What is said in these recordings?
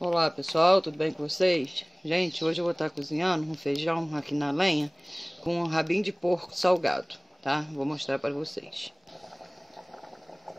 Olá pessoal, tudo bem com vocês? Gente, hoje eu vou estar cozinhando um feijão aqui na lenha com um rabinho de porco salgado, tá? Vou mostrar para vocês.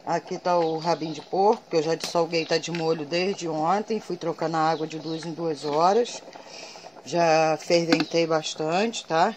Aqui tá o rabinho de porco, que eu já salguei, tá de molho desde ontem. Fui trocando a água de duas em duas horas. Já ferventei bastante, tá?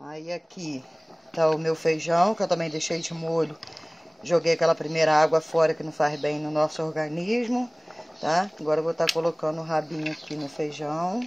Aí aqui tá o meu feijão, que eu também deixei de molho. Joguei aquela primeira água fora que não faz bem no nosso organismo tá? Agora eu vou estar tá colocando o rabinho aqui no feijão,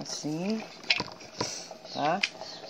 assim, tá?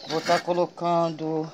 Vou estar tá colocando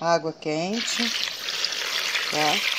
água quente, tá?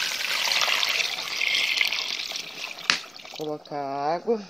Colocar água.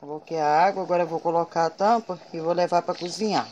Coloquei a água, agora eu vou colocar a tampa e vou levar para cozinhar.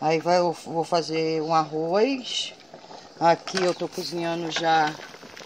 Aí vai, eu vou fazer um arroz. Aqui eu tô cozinhando já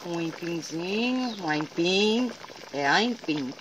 um empinzinho, um aipim, é aipim,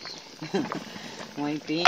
um aipim,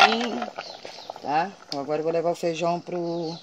tá? Agora eu vou levar o feijão pro,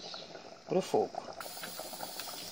pro fogo.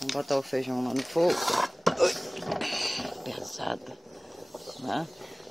Vamos botar o feijão lá no fogo. pesada, tá?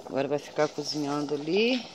Agora vai ficar cozinhando ali.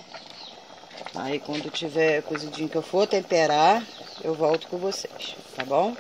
Aí quando tiver cozidinho que eu for temperar, eu volto com vocês, tá bom?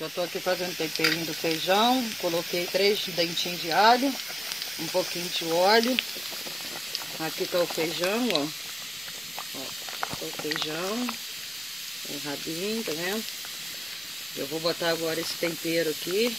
Já tô aqui fazendo temperinho do feijão. Coloquei três dentinhos de alho, um pouquinho de óleo. Aqui tá o feijão, ó. ó tá o feijão, o rabinho, tá vendo? Eu vou botar agora esse tempero aqui.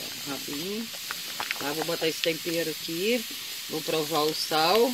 Ó, rabinho. Tá? Vou botar esse tempero aqui. Vou provar o sal.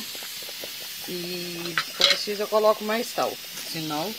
E se preciso eu coloco mais sal. Senão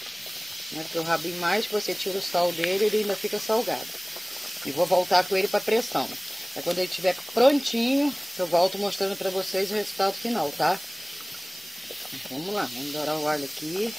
né? Porque o rabinho mais que você tira o sal dele, ele ainda fica salgado. E vou voltar com ele para pressão. É quando ele estiver prontinho, eu volto mostrando para vocês o resultado final, tá? Vamos lá, vamos dourar o alho aqui.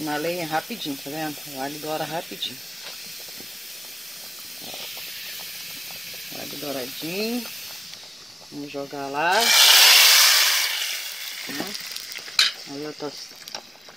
Na lenha rapidinho, tá vendo? O alho doura rapidinho. O alho douradinho. Vamos jogar lá. Aí eu tô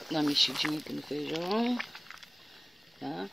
Dá uma mexidinha aqui no feijão. Tá?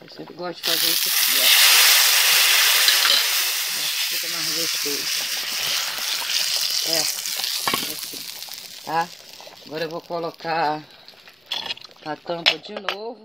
Eu sempre gosto de fazer isso aqui, ó. Fica mais gostoso. É, assim, tá? Agora eu vou colocar a tampa de novo.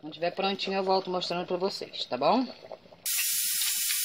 Quando tiver prontinho eu volto mostrando pra vocês, tá bom?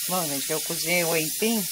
Bom, gente, eu cozinhei o empim.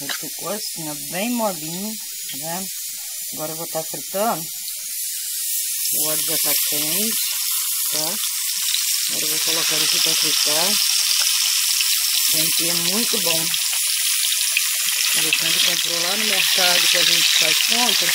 Ele ficou assim, ó, bem molinho, tá vendo? Agora eu vou estar tá fritando. O óleo já está quente, tá? Agora eu vou colocar aqui para fritar. Gente, é muito bom. O Alexandre comprou lá no mercado que a gente faz compra.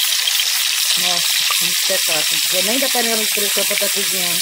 Nossa, um espetáculo. Não precisa nem da panela de pressão para estar tá cozinhando.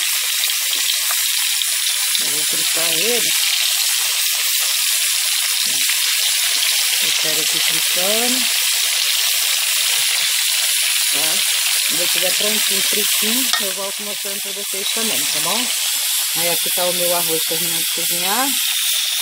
Eu vou fritar ele. Eu quero aqui fritando. Tá? Quando estiver prontinho, fritinho, eu volto mostrando para vocês também, tá bom? Aí aqui tá o meu arroz terminando de cozinhar.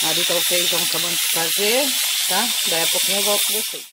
Ali tá o feijão acabando de fazer, tá? Daí a pouquinho eu volto com vocês.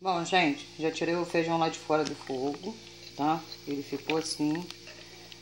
Bom, gente, já tirei o feijão lá de fora do fogo, tá? Ele ficou assim,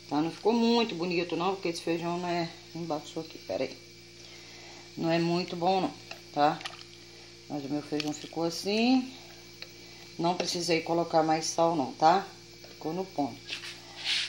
tá? Não ficou muito bonito não, porque esse feijão não é... Embaixo aqui, pera aí. Não é muito bom não, tá? Mas o meu feijão ficou assim. Não precisei colocar mais sal não, tá? Ficou no ponto.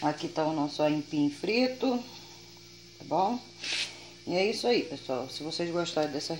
Aqui tá o nosso aipim frito, tá bom? E é isso aí, pessoal. Se vocês gostarem dessa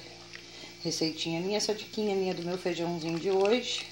receitinha minha, essa diquinha minha do meu feijãozinho de hoje,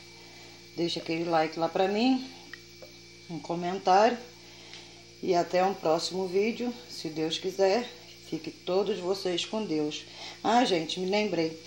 deixa aquele like lá pra mim, um comentário. E até um próximo vídeo, se Deus quiser. Fique todos vocês com Deus. Ah, gente, me lembrei.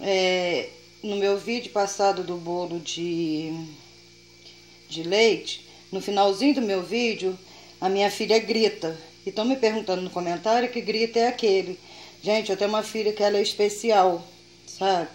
É, no meu vídeo passado do bolo de, de leite, no finalzinho do meu vídeo, a minha filha grita. E estão me perguntando no comentário que grita é aquele. Gente, eu tenho uma filha que ela é especial, sabe?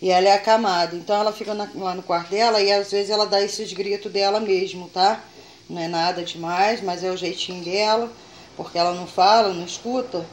E ela é acamada. Então ela fica na, lá no quarto dela e às vezes ela dá esses gritos dela mesmo, tá? Não é nada demais, mas é o jeitinho dela. Porque ela não fala, não escuta.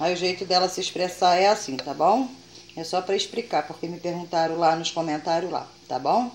Aí o jeito dela se expressar é assim, tá bom? É só para explicar, porque me perguntaram lá nos comentários lá, tá bom?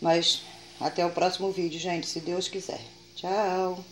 Mas até o próximo vídeo, gente, se Deus quiser. Tchau!